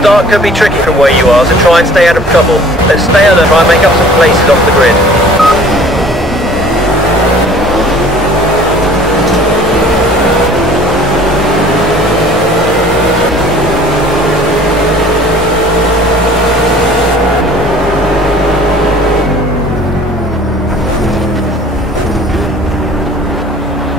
start could be tricky from where you are, so try and stay out of trouble. Let's stay alert, try and make up some places off the grid.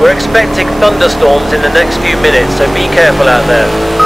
We're expecting thunderstorms in the next few minutes, so be careful out there.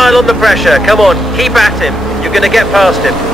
On the pressure, come on, keep at him. You're going to get past him.